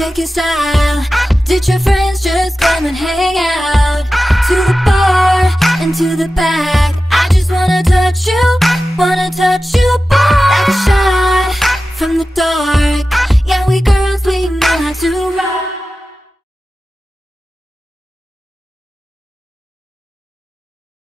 shaking style. Did your friends just come and hang out? To the bar and to the back. I just wanna touch you, wanna touch you, boy. Like a shot from the dark. Yeah, we girls, we know how to rock.